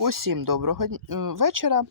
Усім доброго вечора.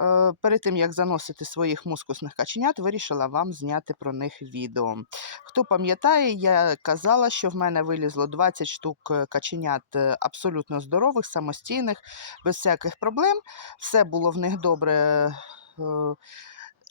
Е, Перед тим як заносити своїх мускусних каченят, вирішила вам зняти про них відео. Хто пам'ятає, я казала, що в мене вилізло 20 штук е, каченят е, абсолютно здорових, самостійних, без всяких проблем. Все було в них добре.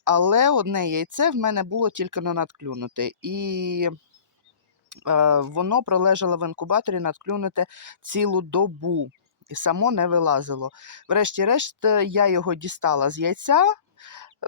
Але одне яйце в мене було тільки но надклюнуте. І воно пролежало в інкубаторі надклюнуте цілу добу і само не вилазило. Врешті-решт, е, я його дістала з яйця.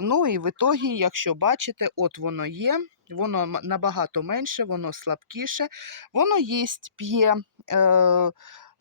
Ну і в ітогі, якщо бачите, от воно є, воно набагато менше, воно слабкіше, воно їсть, п'є. Е-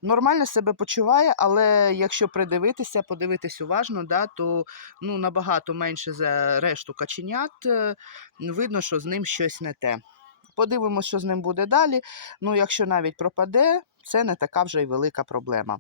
Нормально себе почуває, але якщо придивитися, подивитись уважно, да, то ну, набагато менше за решту каченят. е, Видно, що з ним щось не те. Подивимося, що з ним буде далі. Ну, якщо навіть пропаде, це не така вже й велика проблема.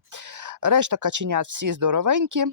Решта каченят всі здоровенькі.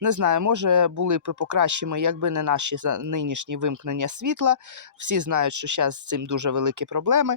Не знаю, може були б покращими, якби не наші нинішні вимкнення світла. Всі знають, що зараз з цим дуже великі проблеми.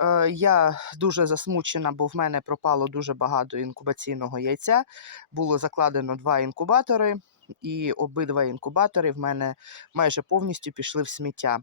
Е, Я дуже засмучена, бо в мене пропало дуже багато інкубаційного яйця. Було закладено два інкубатори, і обидва інкубатори в мене майже повністю пішли в сміття.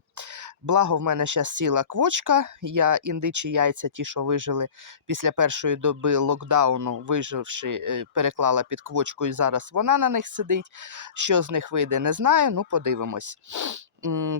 Благо, в мене зараз сіла квочка. Я індичі яйця, ті, що вижили після першої доби локдауну, виживши, е, переклала під квочку, і зараз вона на них сидить. Що з них вийде, не знаю. Ну, подивимось.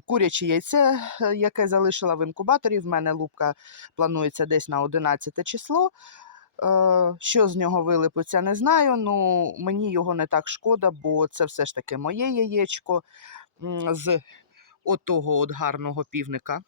Куряче яйце, е, яке залишила в інкубаторі, в мене лупка планується десь на 11 число. Е, Що з нього вилипиться, не знаю. Ну, мені його не так шкода, бо це все ж таки моє яєчко з отого от гарного півника.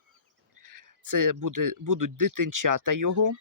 Це буде, будуть дитинчата його.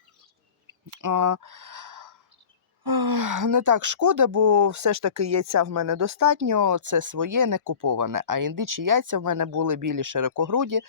Не так шкода, бо все ж таки яйця в мене достатньо, це своє, не куповане. А індичі яйця в мене були білі широкогруді.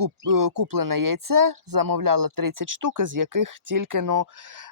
Е, куплене яйце, замовляла 30 штук, з яких тільки ну,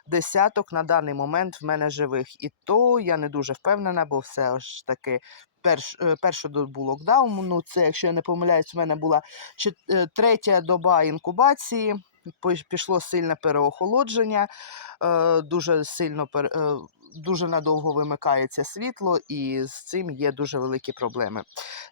десяток на даний момент в мене живих. І то я не дуже впевнена, бо все ж таки перш, е, першу добу локдауну, ну це, якщо я не помиляюсь, в мене була е, третя доба інкубації. Пішло сильне переохолодження, е, дуже сильно дуже надовго вимикається світло, і з цим є дуже великі проблеми.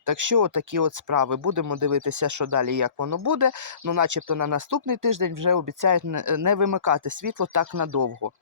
Так що такі от справи. Будемо дивитися, що далі, як воно буде. Ну, начебто на наступний тиждень вже обіцяють не, вимикати світло так надовго.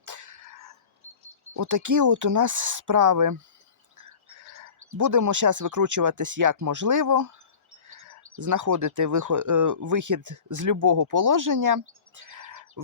Отакі от у нас справи. Будемо зараз викручуватись як можливо, знаходити е, вихід з любого положення,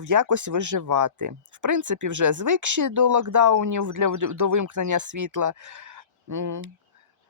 якось виживати. В принципі, вже звикші до локдаунів для до вимкнення світла.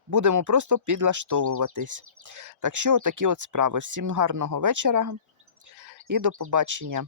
Будемо просто підлаштовуватись. Так що, такі от справи. Всім гарного вечора і до побачення.